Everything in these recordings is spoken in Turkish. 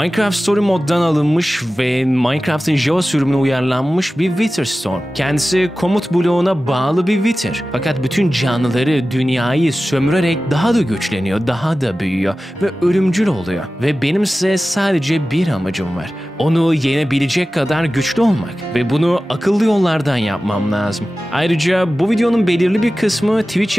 Minecraft Story moddan alınmış ve Minecraft'ın Java sürümüne uyarlanmış bir Wither Storm. Kendisi komut bloğuna bağlı bir Wither. Fakat bütün canlıları, dünyayı sömürerek daha da güçleniyor, daha da büyüyor ve ölümcül oluyor. Ve benim size sadece bir amacım var. Onu yenebilecek kadar güçlü olmak ve bunu akıllı yollardan yapmam lazım. Ayrıca bu videonun belirli bir kısmı Twitch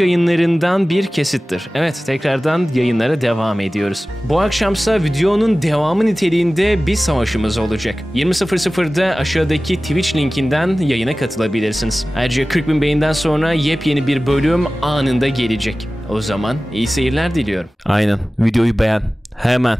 yayınlarından bir kesittir. Evet, tekrardan yayınlara devam ediyoruz. Bu akşamsa videonun devamı niteliğinde bir savaşımız olacak. 20.00'da aşağıdaki Twitch linkinden yayına katılabilirsiniz. Ayrıca 40 bin beyinden sonra yepyeni bir bölüm anında gelecek. O zaman iyi seyirler diliyorum. Aynen. Videoyu beğen. Hemen.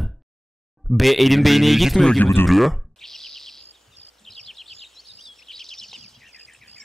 Be elin beyneye gitmiyor gibi. duruyor.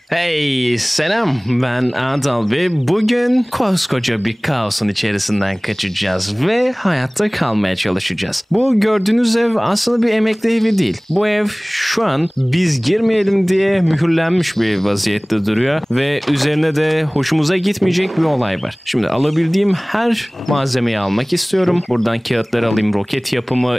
Hey selam ben Adal ve bugün koskoca bir kaosun içerisinden kaçacağız ve hayatta kalmaya çalışacağız. Bu gördüğünüz ev aslında bir emekli evi değil. Bu ev şu an biz girmeyelim diye mühürlenmiş bir vaziyette duruyor ve üzerine de hoşumuza gitmeyecek bir olay var. Şimdi alabildiğim her malzemeyi almak istiyorum. Buradan kağıtları alayım roket yapımı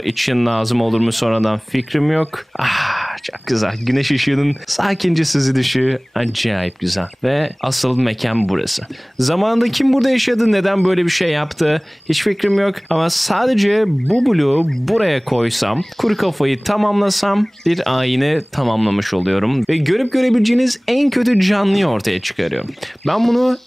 için lazım olur mu sonradan fikrim yok. Ah çok güzel. Güneş ışığının sakince süzülüşü acayip güzel. Ve asıl mekan burası. Zamanında kim burada yaşadı, neden böyle bir şey yaptı hiç fikrim yok. Ama sadece bu bloğu buraya koysam, kuru kafayı tamamlasam bir ayini tamamlamış oluyorum. Ve görüp görebileceğiniz en kötü canlıyı ortaya çıkarıyorum. Ben bunu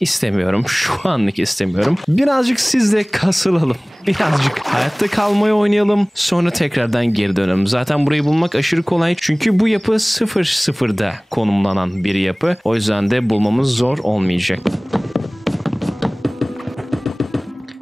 istemiyorum. Şu anlık istemiyorum. Birazcık sizle kasılalım. Birazcık hayatta kalmayı oynayalım. Sonra tekrardan geri dönelim. Zaten burayı bulmak aşırı kolay. Çünkü bu yapı 0-0'da konumlanan bir yapı. O yüzden de bulmamız zor olmayacak.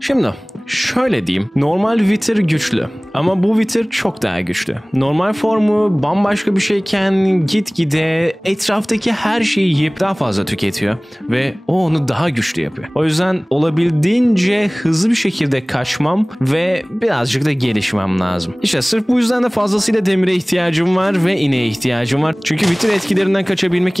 Şimdi şöyle diyeyim. Normal Wither güçlü. Ama bu Wither çok daha güçlü. Normal formu bambaşka bir şeyken gitgide etraftaki her şeyi yiyip daha fazla tüketiyor. Ve o onu daha güçlü yapıyor. O yüzden olabildiğince hızlı bir şekilde kaçmam ve birazcık da gelişmem lazım. İşte sırf bu yüzden de fazlasıyla demire ihtiyacım var ve ineğe ihtiyacım var. Çünkü Wither etkilerinden kaçabilmek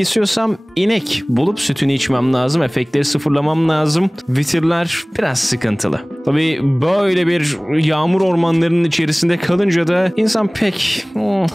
istiyorsam inek bulup sütünü içmem lazım. Efektleri sıfırlamam lazım. Wither'lar biraz sıkıntılı. Tabii böyle bir yağmur ormanlarının içerisinde kalınca da insan pek hmm,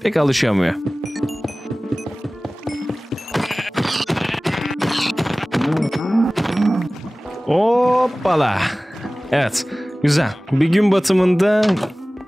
pek alışamıyor. Hoppala. Evet. Güzel. Bir gün batımında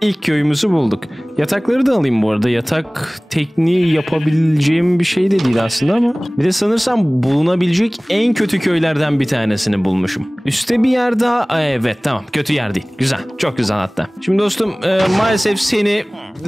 ilk köyümüzü bulduk. Yatakları da alayım bu arada. Yatak tekniği yapabileceğim bir şey de değil aslında ama. Bir de sanırsam bulunabilecek en kötü köylerden bir tanesini bulmuşum. Üste bir yer daha. Aa, evet tamam kötü yer değil. Güzel. Çok güzel hatta. Şimdi dostum e, maalesef seni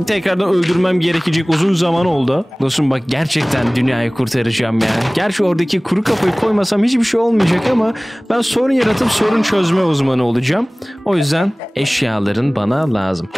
tekrardan öldürmem gerekecek uzun zaman oldu. Dostum bak gerçekten dünyayı kurtaracağım ya. Gerçi oradaki kuru kafayı koymasam hiçbir şey olmayacak ama ben sorun yaratıp sorun çözme uzmanı olacağım. O yüzden eşyaların bana lazım.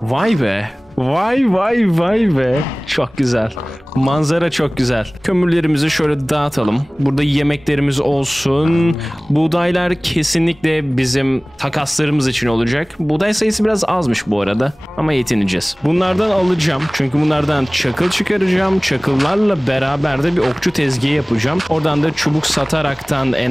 Vay be. Vay vay vay be. Çok güzel. Manzara çok güzel. Kömürlerimizi şöyle dağıtalım. Burada yemeklerimiz olsun. Buğdaylar kesinlikle bizim takaslarımız için olacak. Buğday sayısı biraz azmış bu arada. Ama yetineceğiz. Bunlardan alacağım. Çünkü bunlardan çakıl çıkaracağım. Çakıllarla beraber de bir okçu tezgahı yapacağım. Oradan da çubuk sataraktan en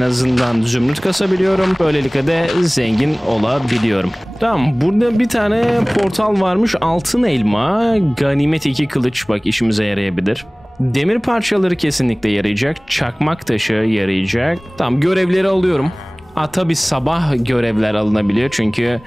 azından zümrüt kasabiliyorum. Böylelikle de zengin olabiliyorum. Tamam burada bir tane portal varmış altın elma ganimet iki kılıç bak işimize yarayabilir. Demir parçaları kesinlikle yarayacak. Çakmak taşı yarayacak. Tamam görevleri alıyorum. Ha tabi sabah görevler alınabiliyor çünkü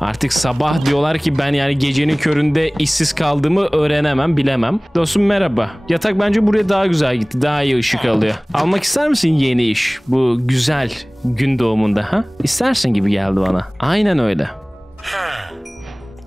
artık sabah diyorlar ki ben yani gecenin köründe işsiz kaldığımı öğrenemem bilemem. Dostum merhaba. Yatak bence buraya daha güzel gitti. Daha iyi ışık alıyor. Almak ister misin yeni iş? Bu güzel gün doğumunda ha? İstersin gibi geldi bana. Aynen öyle.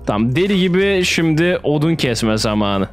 Tamam deli gibi şimdi odun kesme zamanı.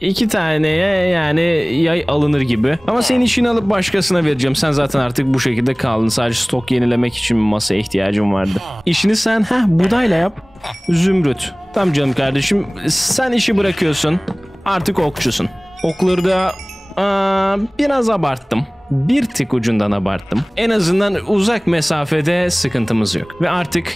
İki taneye yani yay alınır gibi. Ama senin işini alıp başkasına vereceğim. Sen zaten artık bu şekilde kaldın. Sadece stok yenilemek için bir masaya ihtiyacım vardı. İşini sen heh budayla yap. Zümrüt. Tamam canım kardeşim. Sen işi bırakıyorsun. Artık okçusun. Okları da aa, biraz abarttım. Bir tık ucundan abarttım. En azından uzak mesafede sıkıntımız yok. Ve artık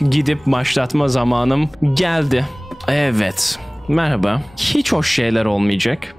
gidip başlatma zamanım geldi. Evet. Merhaba. Hiç hoş şeyler olmayacak.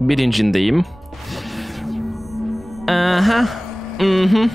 Birincindeyim. Aha. Mhm.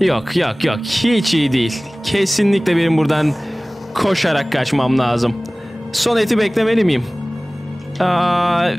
Yok yok yok hiç iyi değil. Kesinlikle benim buradan koşarak kaçmam lazım. Son eti beklemeli miyim? Aa,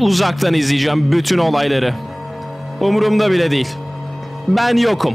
uzaktan izleyeceğim bütün olayları. Umurumda bile değil. Ben yokum.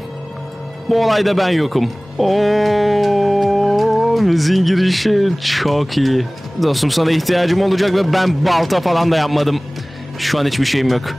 Bu olayda ben yokum. Oo, müziğin girişi çok iyi. Dostum sana ihtiyacım olacak ve ben balta falan da yapmadım. Şu an hiçbir şeyim yok.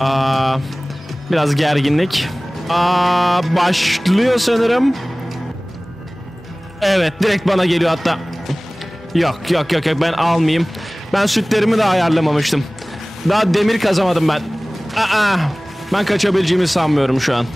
Aa, biraz gerginlik. Aa, başlıyor sanırım. Evet direkt bana geliyor hatta. Yok yok yok yok ben almayayım. Ben sütlerimi de ayarlamamıştım. Daha demir kazamadım ben. Aa, ben kaçabileceğimi sanmıyorum şu an.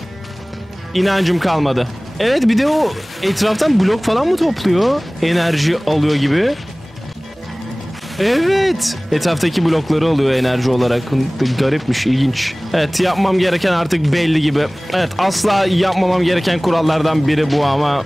İnancım kalmadı. Evet bir de o etraftan blok falan mı topluyor? Enerji alıyor gibi. Evet. Etraftaki blokları alıyor enerji olarak. Garipmiş, ilginç. Evet yapmam gereken artık belli gibi. Evet asla yapmamam gereken kurallardan biri bu ama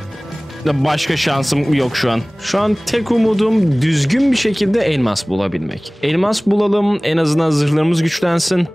başka şansım yok şu an. Şu an tek umudum düzgün bir şekilde elmas bulabilmek. Elmas bulalım en azından zırhlarımız güçlensin.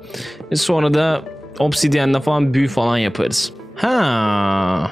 E sonra da obsidyenle falan büyü falan yaparız. Ha.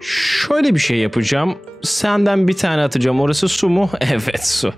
Şöyle bir şey yapacağım. Senden bir tane atacağım. Orası su mu? Evet su.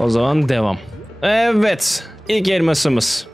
O zaman devam. Evet. İlk elmasımız.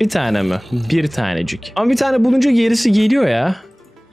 Bir tane mi? Bir tanecik. Ama bir tane bulunca gerisi geliyor ya.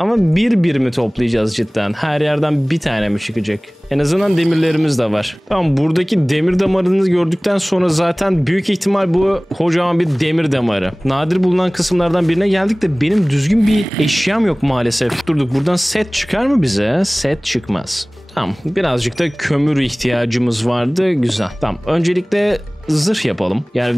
Ama bir bir mi toplayacağız cidden? Her yerden bir tane mi çıkacak? En azından demirlerimiz de var. Tamam buradaki demir damarını gördükten sonra zaten büyük ihtimal bu kocaman bir demir damarı. Nadir bulunan kısımlardan birine geldik de benim düzgün bir eşyam yok maalesef. Durduk buradan set çıkar mı bize? Set çıkmaz. Tamam birazcık da kömür ihtiyacımız vardı. Güzel. Tamam öncelikle zırh yapalım. Yani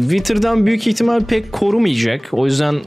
Wither'dan büyük ihtimal pek korumayacak. O yüzden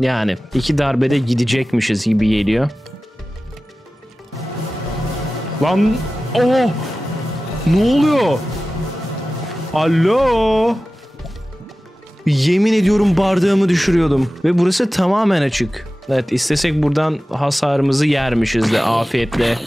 yani iki darbede gidecekmişiz gibi geliyor. Lan oh ne oluyor? Alo? Yemin ediyorum bardağımı düşürüyordum ve burası tamamen açık. Evet istesek buradan hasarımızı yermişiz de afiyetle.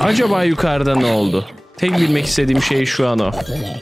Acaba yukarıda ne oldu? Tek bilmek istediğim şey şu an o.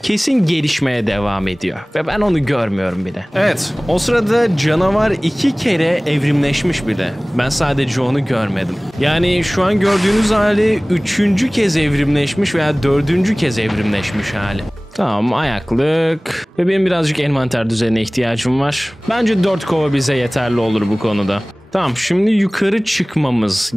Kesin gelişmeye devam ediyor. Ve ben onu görmüyorum bile. Evet. O sırada canavar iki kere evrimleşmiş bile. Ben sadece onu görmedim. Yani şu an gördüğünüz hali üçüncü kez evrimleşmiş veya dördüncü kez evrimleşmiş hali. Tamam ayaklık. Ve benim birazcık envanter düzenine ihtiyacım var. Bence dört kova bize yeterli olur bu konuda. Tamam şimdi yukarı çıkmamız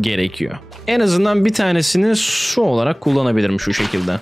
gerekiyor. En azından bir tanesini su olarak kullanabilirim şu şekilde.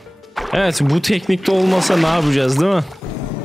Evet bu teknikte olmasa ne yapacağız değil mi?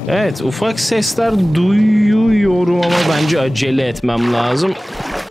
Evet ufak sesler duyuyorum ama bence acele etmem lazım.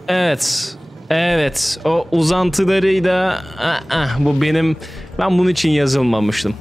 Evet. Evet o uzantılarıyla ah, ah, bu benim ben bunun için yazılmamıştım.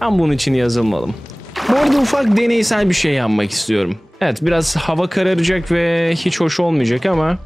Ben bunun için yazılmalım. Bu arada ufak deneysel bir şey yapmak istiyorum. Evet biraz hava kararacak ve hiç hoş olmayacak ama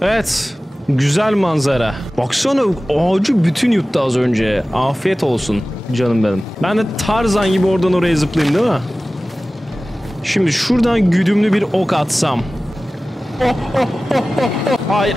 Evet güzel manzara. Baksana ağacı bütün yuttu az önce. Afiyet olsun canım benim. Ben de Tarzan gibi oradan oraya zıplayayım değil mi? Şimdi şuradan güdümlü bir ok atsam. Oh, oh, oh, oh, oh. Hayır.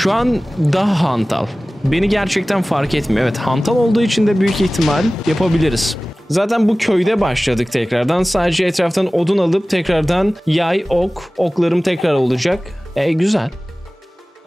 Şu an daha hantal. Beni gerçekten fark etmiyor. Evet hantal olduğu için de büyük ihtimal yapabiliriz. Zaten bu köyde başladık tekrardan. Sadece etraftan odun alıp tekrardan yay, ok, oklarım tekrar olacak. E güzel.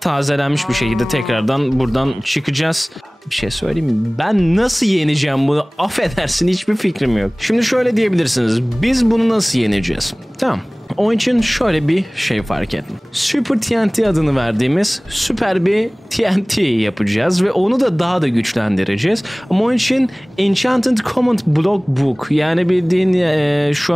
Tazelenmiş bir şekilde tekrardan buradan çıkacağız. Bir şey söyleyeyim mi? Ben nasıl yeneceğim bunu? Affedersin hiçbir fikrim yok. Şimdi şöyle diyebilirsiniz. Biz bunu nasıl yeneceğiz? Tamam. Onun için şöyle bir şey fark ettim. Super TNT adını verdiğimiz süper bir TNT yapacağız ve onu da daha da güçlendireceğiz. Ama onun için Enchanted Command Block Book yani bildiğin e, şu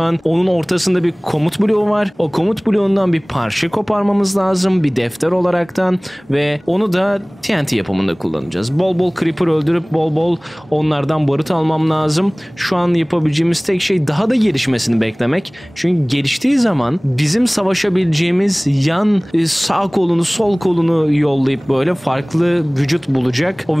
an onun ortasında bir komut bloğu var. O komut bloğundan bir parça koparmamız lazım bir defter olaraktan ve onu da TNT yapımında kullanacağız. Bol bol Creeper öldürüp bol bol onlardan barut almam lazım. Şu an yapabileceğimiz tek şey daha da gelişmesini beklemek. Çünkü geliştiği zaman bizim savaşabileceğimiz yan e, sağ kolunu sol kolunu yollayıp böyle farklı vücut bulacak. O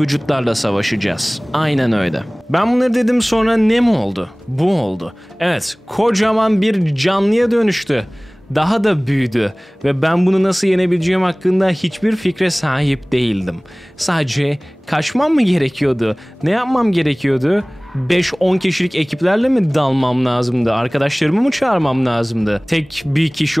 vücutlarla savaşacağız. Aynen öyle. Ben bunları dedim sonra ne mi oldu? Bu oldu. Evet kocaman bir canlıya dönüştü. Daha da büyüdü ve ben bunu nasıl yenebileceğim hakkında hiçbir fikre sahip değildim. Sadece kaçmam mı gerekiyordu? Ne yapmam gerekiyordu? 5-10 kişilik ekiplerle mi dalmam lazımdı? Arkadaşlarımı mı çağırmam lazımdı? Tek bir kişi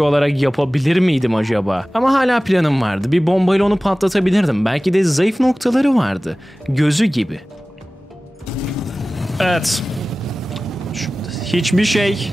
olarak yapabilir miydim acaba? Ama hala planım vardı. Bir bombayla onu patlatabilirdim. Belki de zayıf noktaları vardı. Gözü gibi. Evet. Hiçbir şey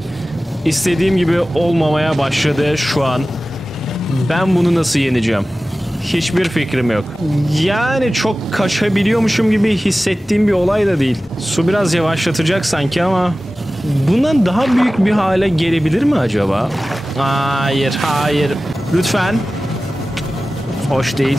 istediğim gibi olmamaya başladı şu an. Ben bunu nasıl yeneceğim? Hiçbir fikrim yok. Yani çok kaçabiliyormuşum gibi hissettiğim bir olay da değil. Su biraz yavaşlatacak sanki ama bundan daha büyük bir hale gelebilir mi acaba? Hayır, hayır. Lütfen. Hoş değil.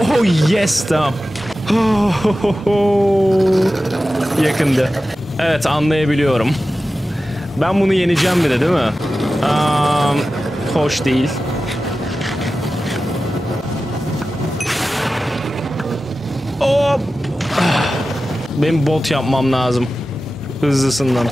Oh yes tamam. Yakındı. Evet anlayabiliyorum. Ben bunu yeneceğim bir de değil mi? Aa, hoş değil. Hop. Benim bot yapmam lazım. Hızlısından.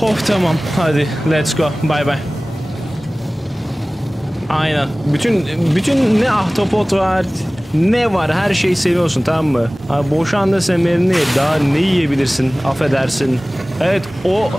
Hop tamam hadi let's go bye bye. Aynen. Bütün bütün ne ahtapot var ne var her şeyi seviyorsun tamam mı? Ha, boşandı semerini daha ne yiyebilirsin affedersin. Evet o...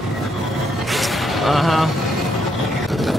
Aha.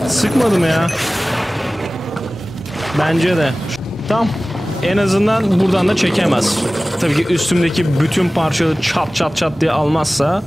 Sıkmadım ya. Bence de. Tamam. En azından buradan da çekemez. Tabii ki üstümdeki bütün parçaları çat çat çat diye almazsa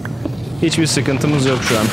hiçbir sıkıntımız yok şu an.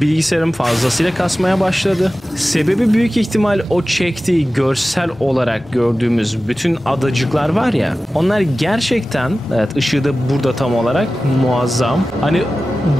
Bilgisayarım fazlasıyla kasmaya başladı. Sebebi büyük ihtimal o çektiği görsel olarak gördüğümüz bütün adacıklar var ya. Onlar gerçekten evet ışığı da burada tam olarak muazzam. Hani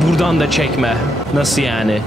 buradan da çekme. Nasıl yani?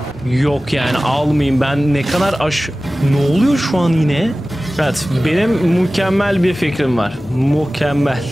Yok yani almayayım ben ne kadar aş... Ne oluyor şu an yine? Evet benim mükemmel bir fikrim var. Mükemmel.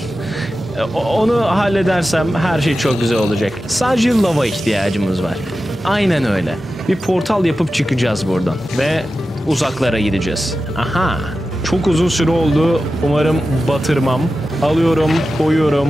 E, Onu halledersem her şey çok güzel olacak. Sadece lava ihtiyacımız var. Aynen öyle. Bir portal yapıp çıkacağız buradan. Ve uzaklara gideceğiz. Aha. Çok uzun süre oldu. Umarım batırmam. Alıyorum, koyuyorum.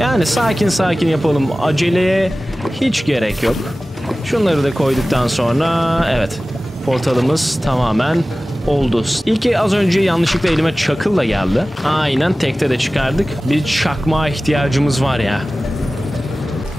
Yani sakin sakin yapalım. Aceleye hiç gerek yok. Şunları da koyduktan sonra evet portalımız tamamen oldu. İlki az önce yanlışlıkla elime çakılla geldi. Aynen tekte de çıkardık. Bir çakmağa ihtiyacımız var ya.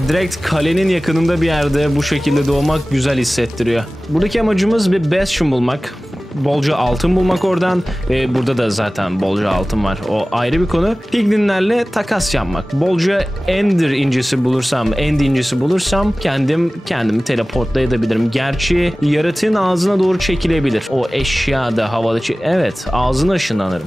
Direkt kalenin yakınında bir yerde bu şekilde doğmak güzel hissettiriyor. Buradaki amacımız bir bastion bulmak. Bolca altın bulmak oradan. Ve burada da zaten bolca altın var. O ayrı bir konu. Piglinlerle takas yapmak. Bolca ender incisi bulursam, end incisi bulursam kendim kendimi teleportlayabilirim. Gerçi yaratığın ağzına doğru çekilebilir. O eşya da havada Evet ağzına ışınlanırım.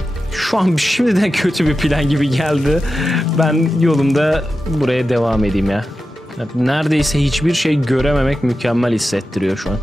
Şu an şimdiden kötü bir plan gibi geldi. Ben yolumda buraya devam edeyim ya. Neredeyse hiçbir şey görememek mükemmel hissettiriyor şu an.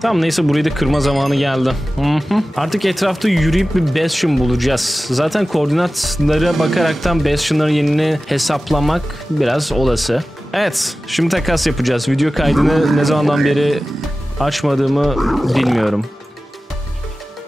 Tamam neyse burayı da kırma zamanı geldi. Artık etrafta yürüyüp bir bastion bulacağız. Zaten koordinatlara bakaraktan bastionların yerini hesaplamak biraz olası. Evet şimdi takas yapacağız. Video kaydını ne zamandan beri açmadığımı bilmiyorum.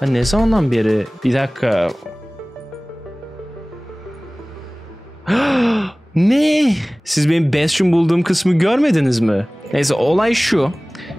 Ha, ne zamandan beri? Bir dakika. Ne? Siz benim Bastion bulduğum kısmı görmediniz mi? Neyse olay şu.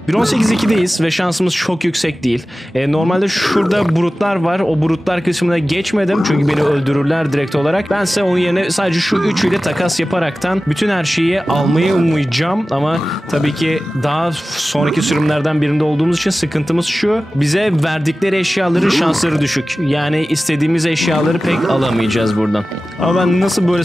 1.18.2'deyiz ve şansımız çok yüksek değil. E, normalde şurada brutlar var. O brutlar kısmına geçmedim çünkü beni öldürürler direkt olarak. Bense onun yerine sadece şu üçüyle takas yaparaktan bütün her şeyi almayı umuyacağım. Ama tabii ki daha sonraki sürümlerden birinde olduğumuz için sıkıntımız şu. Bize verdikleri eşyaların şansları düşük. Yani istediğimiz eşyaları pek alamayacağız buradan. Ama ben nasıl böyle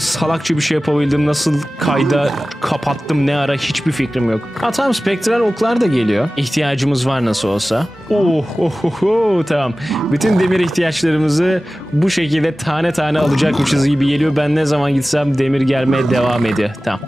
salakça bir şey yapabildim, nasıl kayda kapattım ne ara hiçbir fikrim yok. Ha tamam spektral oklar da geliyor. İhtiyacımız var nasıl olsa. Oh, oh, oh, oh, tamam. Bütün demir ihtiyaçlarımızı bu şekilde tane tane alacakmışız gibi geliyor. Ben ne zaman gitsem demir gelmeye devam ediyor. Tamam.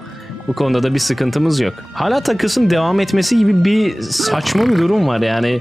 Bu konuda da bir sıkıntımız yok. Hala takısın devam etmesi gibi bir saçma bir durum var yani.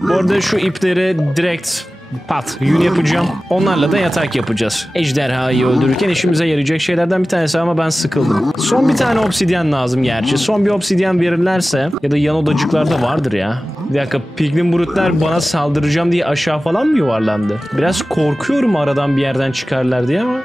Bu arada şu ipleri direkt Pat, yün yapacağım. Onlarla da yatak yapacağız. Ejderhayı öldürürken işimize yarayacak şeylerden bir tanesi ama ben sıkıldım. Son bir tane obsidyen lazım gerçi. Son bir obsidyen verirlerse ya da yan odacıklarda vardır ya. Bir dakika Piglin Brutler bana saldıracağım diye aşağı falan mı yuvarlandı? Biraz korkuyorum aradan bir yerden çıkarlar diye ama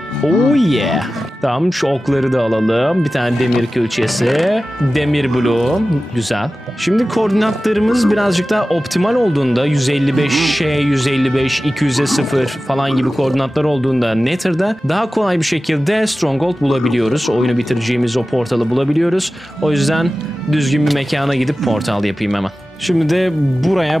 Oh yeah. Tamam şu okları da alalım. Bir tane demir külçesi. Demir bloğu. Güzel. Şimdi koordinatlarımız birazcık daha optimal olduğunda 155'e 155, 200'e 0 falan gibi koordinatlar olduğunda Nether'da daha kolay bir şekilde Stronghold bulabiliyoruz. Oyunu bitireceğimiz o portalı bulabiliyoruz. O yüzden düzgün bir mekana gidip portal yapayım hemen. Şimdi de buraya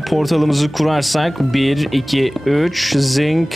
portalımızı kurarsak 1, 2, 3 zinc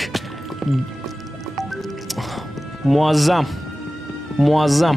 Muazzam. Muazzam.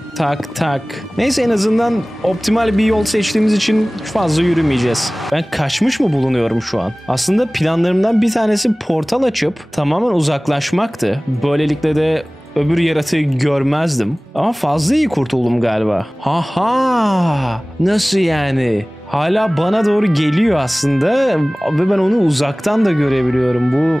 Tak tak. Neyse en azından optimal bir yol seçtiğimiz için fazla yürümeyeceğiz. Ben kaçmış mı bulunuyorum şu an? Aslında planlarımdan bir tanesi portal açıp tamamen uzaklaşmaktı. Böylelikle de öbür yaratığı görmezdim. Ama fazla iyi kurtuldum galiba. Haha! Nasıl yani? Hala bana doğru geliyor aslında ve ben onu uzaktan da görebiliyorum. Bu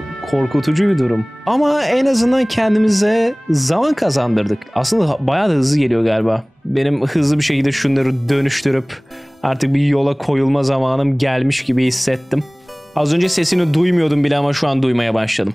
korkutucu bir durum. Ama en azından kendimize zaman kazandırdık. Aslında bayağı da hızlı geliyor galiba. Benim hızlı bir şekilde şunları dönüştürüp artık bir yola koyulma zamanım gelmiş gibi hissettim. Az önce sesini duymuyordum bile ama şu an duymaya başladım.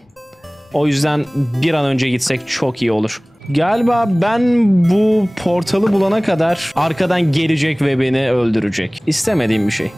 O yüzden bir an önce gitsek çok iyi olur. Galiba ben bu portalı bulana kadar arkadan gelecek ve beni öldürecek. İstemediğim bir şey.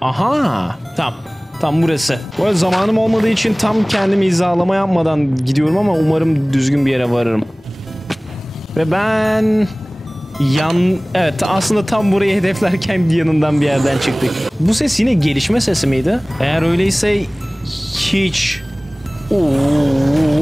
Aha, tam. Tam burası. Bu arada zamanım olmadığı için tam kendimi hizalama yapmadan gidiyorum ama umarım düzgün bir yere varırım. Ve ben yan evet aslında tam burayı hedeflerken yanından bir yerden çıktık. Bu ses yine gelişme sesi miydi? Eğer öyleyse hiç Oo.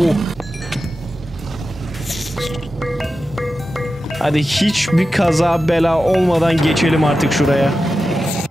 Hadi hiçbir kaza bela olmadan geçelim artık şuraya.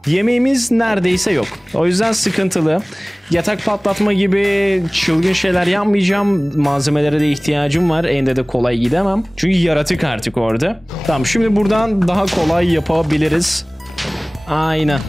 Yemeğimiz neredeyse yok. O yüzden sıkıntılı. Yatak patlatma gibi çılgın şeyler yapmayacağım. Malzemelere de ihtiyacım var. Ende de kolay gidemem. Çünkü yaratık artık orada. Tamam şimdi buradan daha kolay yapabiliriz. Aynen.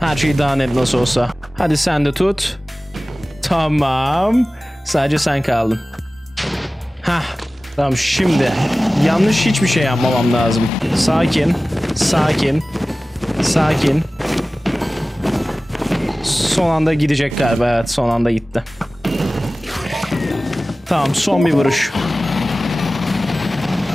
Her şey daha net nasıl olsa. Hadi sen de tut. Tamam. Sadece sen kaldın. Hah. Tamam şimdi. Yanlış hiçbir şey yapmamam lazım. Sakin. Sakin. Sakin. Son anda gidecek galiba. Evet son anda gitti. Tamam son bir vuruş.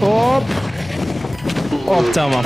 Hop. Hop tamam.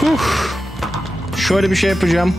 Huh. Şöyle bir şey yapacağım.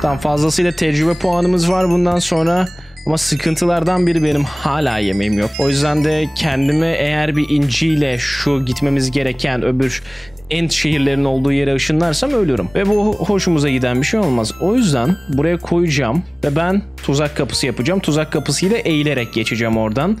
Tamam fazlasıyla tecrübe puanımız var bundan sonra. Ama sıkıntılardan biri benim hala yemeğim yok. O yüzden de kendime eğer bir inciyle şu gitmemiz gereken öbür end şehirlerin olduğu yere ışınlarsam ölürüm. Ve bu hoşumuza giden bir şey olmaz. O yüzden buraya koyacağım ve ben tuzak kapısı yapacağım. Tuzak kapısıyla eğilerek geçeceğim oradan.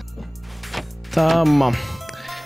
Tamam.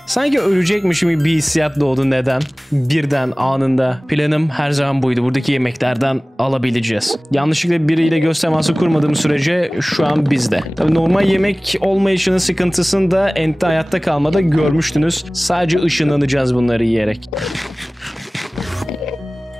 Sanki ölecekmişim gibi bir hissiyat doğdu neden? Birden anında. Planım her zaman buydu. Buradaki yemeklerden alabileceğiz. Yanlışlıkla biriyle göz teması kurmadığım sürece şu an bizde. Tabii normal yemek olmayışının sıkıntısını da Ent'te hayatta kalmada görmüştünüz. Sadece ışınlanacağız bunları yiyerek.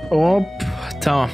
Hop tamam.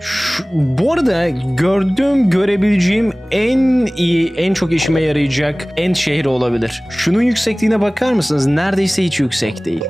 Şu, bu arada gördüğüm, görebileceğim en iyi, en çok işime yarayacak en şehri olabilir. Şunun yüksekliğine bakar mısınız? Neredeyse hiç yüksek değil.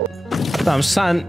Tamam sen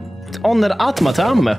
onları atma tamam mı?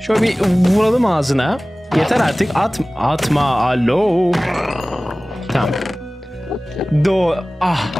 Şöyle bir vuralım ağzına. Yeter artık at atma alo. Tamam. Do ah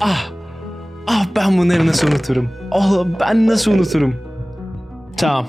ah ah ben bunları nasıl unuturum? Allah ben nasıl unuturum? Tamam.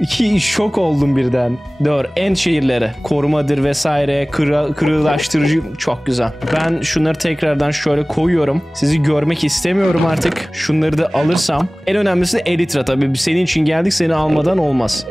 İki şok oldum birden. Doğru. En şehirlere. Korumadır vesaire. Kıra, kırılaştırıcı. Çok güzel. Ben şunları tekrardan şöyle koyuyorum. Sizi görmek istemiyorum artık. Şunları da alırsam. En önemlisi de Elitra tabii. Senin için geldik seni almadan olmaz.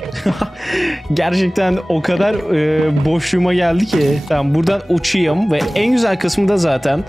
Gerçekten o kadar e, boşluğuma geldi ki. Tamam buradan uçayım ve en güzel kısmı da zaten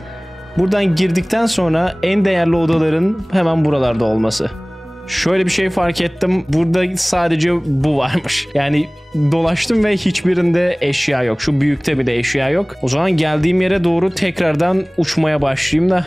buradan girdikten sonra en değerli odaların hemen buralarda olması. Şöyle bir şey fark ettim. Burada sadece bu varmış. Yani dolaştım ve hiçbirinde eşya yok. Şu büyükte bir de eşya yok. O zaman geldiğim yere doğru tekrardan uçmaya başlayayım da.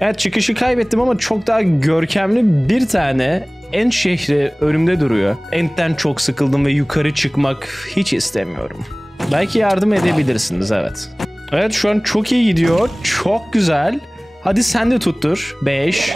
Evet çıkışı kaybettim ama çok daha görkemli bir tane Ent şehri önümde duruyor. Ent'ten çok sıkıldım ve yukarı çıkmak hiç istemiyorum. Belki yardım edebilirsiniz evet. Evet şu an çok iyi gidiyor. Çok güzel. Hadi sen de tuttur. 5.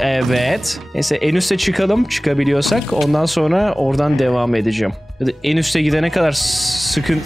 Evet. Neyse en üste çıkalım çıkabiliyorsak. Ondan sonra oradan devam edeceğim. Hadi En üste gidene kadar sıkın...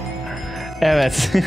evet.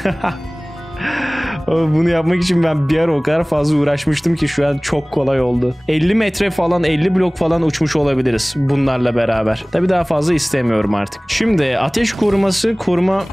Bunu yapmak için ben bir ara o kadar fazla uğraşmıştım ki şu an çok kolay oldu. 50 metre falan 50 blok falan uçmuş olabiliriz bunlarla beraber. Tabi daha fazla istemiyorum artık. Şimdi ateş koruması koruma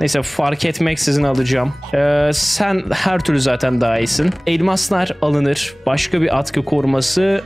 Neyse fark etmeksizin alacağım. Ee, sen her türlü zaten daha iyisin. Elmaslar alınır. Başka bir atkı koruması.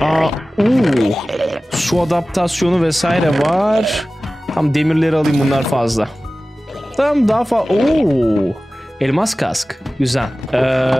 Aa, uu. Su adaptasyonu vesaire var. Tam demirleri alayım bunlar fazla. Tamam daha fazla. Oo. Elmas kask. Güzel. Ee,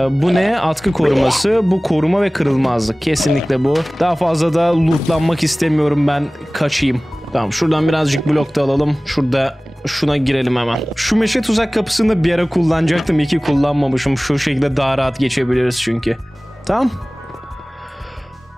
bu ne? Atkı koruması. Bu koruma ve kırılmazlık. Kesinlikle bu. Daha fazla da lootlanmak istemiyorum ben. Kaçayım. Tamam şuradan birazcık blok da alalım. Şurada şuna girelim hemen. Şu meşe tuzak kapısını bir ara kullanacaktım. İyi kullanmamışım. Şu şekilde daha rahat geçebiliriz çünkü. Tamam.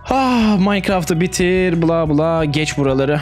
Ah, Minecraft'ı bitir bla bla geç buraları.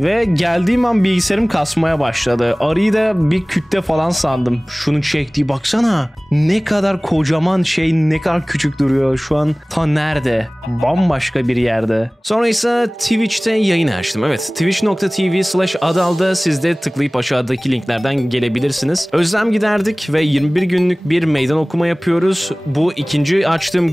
Ve geldiğim an bilgisayarım kasmaya başladı. Arıyı da bir kütle falan sandım. Şunu çektiği baksana. Ne kadar kocaman şey ne kadar küçük duruyor. Şu an ta nerede? Bambaşka bir yerde. Sonra ise Twitch'te yayın açtım. Evet twitch.tv slash adalda siz de tıklayıp aşağıdaki linklerden gelebilirsiniz. Özlem giderdik ve 21 günlük bir meydan okuma yapıyoruz. Bu ikinci açtığım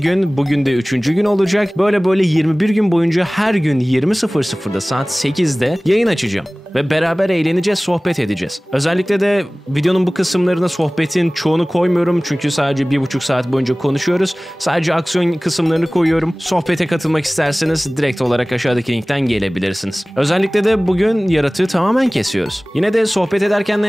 gün. Bugün de üçüncü gün olacak. Böyle böyle 21 gün boyunca her gün 20.00'da saat 8'de yayın açacağım ve beraber eğleneceğiz, sohbet edeceğiz. Özellikle de videonun bu kısımlarına sohbetin çoğunu koymuyorum çünkü sadece bir buçuk saat boyunca konuşuyoruz. Sadece aksiyon kısımlarını koyuyorum. Sohbete katılmak isterseniz direkt olarak aşağıdaki linkten gelebilirsiniz. Özellikle de bugün yaratığı tamamen kesiyoruz. Yine de sohbet ederken ne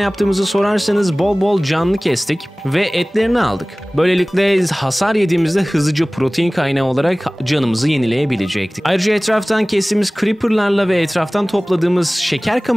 yaptığımızı sorarsanız bol bol canlı kestik ve etlerini aldık. Böylelikle hasar yediğimizde hızlıca protein kaynağı olarak canımızı yenileyebilecektik. Ayrıca etraftan kestiğimiz creeperlarla ve etraftan topladığımız şeker kamışlarıyla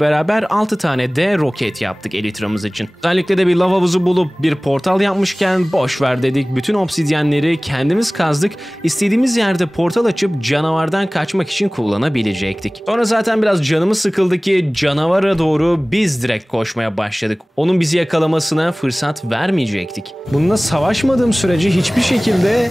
beraber 6 tane de roket yaptık elitramız için. Özellikle de bir lava havuzu bulup bir portal yapmışken boş ver dedik. Bütün obsidyenleri kendimiz kazdık. İstediğimiz yerde portal açıp canavardan kaçmak için kullanabilecektik. Sonra zaten biraz canımız sıkıldı ki canavara doğru biz direkt koşmaya başladık. Onun bizi yakalamasına fırsat vermeyecektik. Bununla savaşmadığım sürece hiçbir şekilde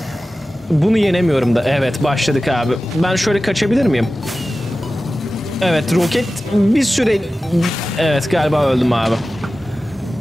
bunu yenemiyorum da. Evet başladık abi. Ben şöyle kaçabilir miyim? Evet roket bir süre... Evet galiba öldüm abi.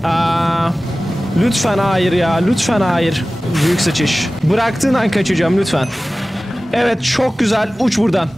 Aa, lütfen hayır ya lütfen hayır. Büyük sıçış. Bıraktığın an kaçacağım lütfen. Evet çok güzel uç buradan.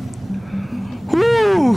Huh.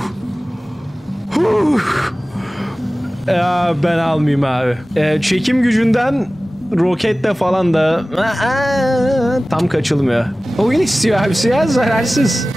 Huh. Ya, ben almayayım abi. Ee, çekim gücünden roketle falan da Aa, tam kaçılmıyor. Oyun istiyor abisi ya zararsız.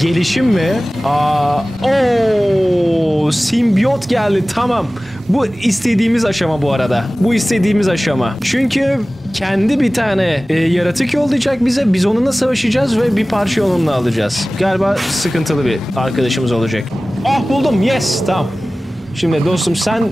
Gelişim? Aa, oo, simbiyot geldi tamam. Bu istediğimiz aşama bu arada. Bu istediğimiz aşama. Çünkü kendi bir tane e, yaratık yollayacak bize. Biz onunla savaşacağız ve bir parça onunla alacağız. Galiba sıkıntılı bir arkadaşımız olacak. Ah buldum. Yes. Tamam. Şimdi dostum sen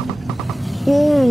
Oo,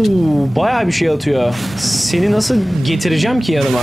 bayağı bir şey atıyor. Seni nasıl getireceğim ki yanıma?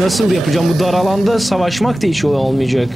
Nasıl yapacağım? Bu dar alanda savaşmak da hiç olmayacak.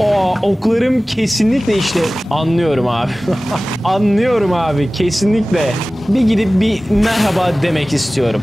Aa, oklarım kesinlikle işte. Anlıyorum abi. Anlıyorum abi kesinlikle. Bir gidip bir merhaba demek istiyorum.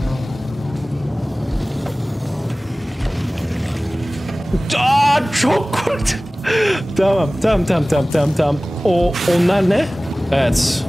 Aa, çok korktum. tamam, tamam, tamam, tamam, tamam, tamam. O, onlar ne? Evet.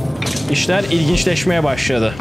İşler ilginçleşmeye başladı.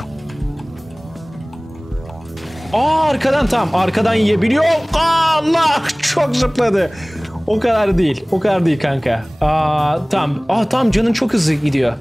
Aa arkadan tam arkadan yiyebiliyor. Allah çok zıpladı. O kadar değil. O kadar değil kanka. Aa tam. Aa tam canın çok hızlı gidiyor.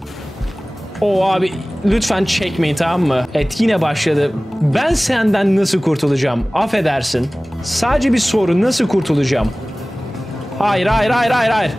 O abi lütfen çekmeyin tamam mı? Evet yine başladı. Ben senden nasıl kurtulacağım? Affedersin. Sadece bir soru nasıl kurtulacağım? Hayır hayır hayır hayır hayır.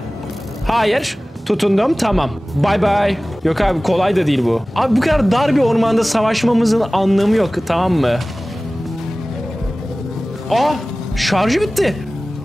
Hayır. Tutundum tamam. Bye bye. Yok abi kolay da değil bu. Abi bu kadar dar bir ormanda savaşmamızın anlamı yok tamam mı? Aa şarjı bitti.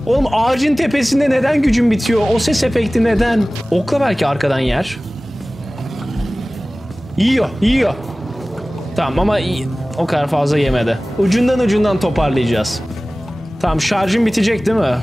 Oğlum ağacın tepesinde neden gücüm bitiyor? O ses efekti neden? Okla belki arkadan yer. Yiyor, yiyor. Tamam ama O kadar fazla yemedi. Ucundan ucundan toparlayacağız. Tamam şarjım bitecek değil mi?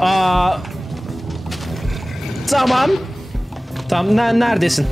Aa, tamam. Tamam ne, neredesin?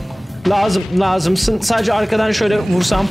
Lazım lazımsın. Sadece arkadan şöyle vursam.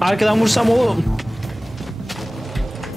Arkadan vursam oğlum.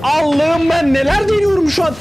Allah'ım ben neler deniyorum şu an.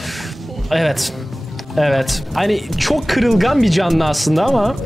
Evet. Evet. Hani çok kırılgan bir canlı aslında ama.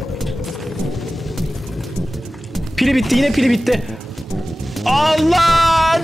Pili bitti yine pili bitti. Allah!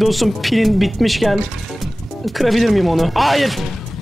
Dostum pilin bitmişken kırabilir miyim onu? Hayır.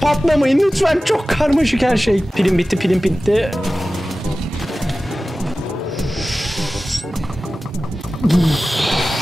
Patlamayın lütfen. Çok karmaşık her şey. Pilim bitti, pilim bitti.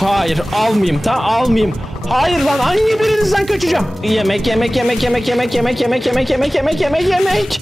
Hayır, almayayım. Ta almayayım. Hayır lan hangi birinizden kaçacağım? Yemek, yemek, yemek, yemek, yemek, yemek, yemek, yemek, yemek, yemek, yemek, yemek.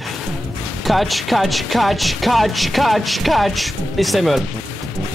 Kaç, kaç, kaç, kaç, kaç, kaç. İstemiyorum.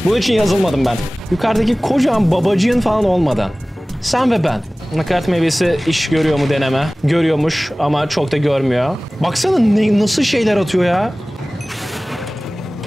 Bunun için yazılmadım ben. Yukarıdaki kocaman babacığın falan olmadan. Sen ve ben. Nakarat meyvesi iş görüyor mu deneme. Görüyormuş ama çok da görmüyor. Baksana ne, nasıl şeyler atıyor ya.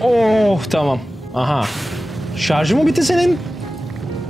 Oh tamam. Aha. Şarjı mı bitti senin?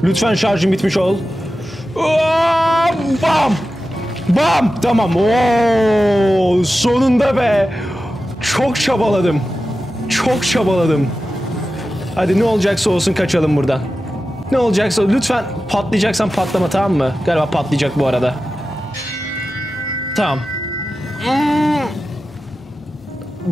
Lütfen şarjın bitmiş ol. Bam! Bam! Tamam. Oo, sonunda be. Çok çabaladım. Çok çabaladım. Hadi ne olacaksa olsun kaçalım buradan. Ne olacaksa lütfen patlayacaksan patlama tamam mı? Galiba patlayacak bu arada. Tamam.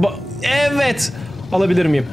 Ba- evet. Alabilir miyim?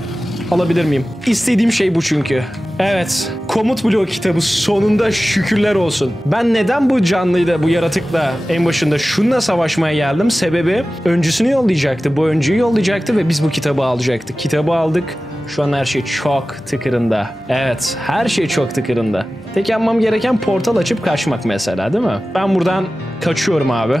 Alabilir miyim? İstediğim şey bu çünkü. Evet. Komut bloğu kitabı sonunda şükürler olsun. Ben neden bu canlıyla, bu yaratıkla en başında şununla savaşmaya geldim? Sebebi öncüsünü yollayacaktı. Bu öncüyü yollayacaktı ve biz bu kitabı alacaktık. Kitabı aldık. Şu an her şey çok tıkırında. Evet, her şey çok tıkırında. Tek yapmam gereken portal açıp kaçmak mesela değil mi? Ben buradan kaçıyorum abi.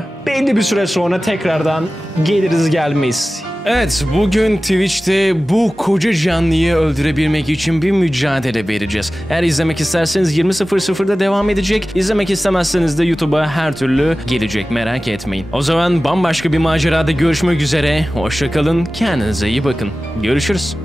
Belli bir süre sonra tekrardan geliriz gelmeyiz. Evet, bugün Twitch'te bu koca canlıyı öldürebilmek için bir mücadele vereceğiz. Eğer izlemek isterseniz 20.00'da devam edecek. İzlemek istemezseniz de YouTube'a her türlü gelecek merak etmeyin. O zaman bambaşka bir macerada görüşmek üzere. Hoşçakalın, kendinize iyi bakın. Görüşürüz.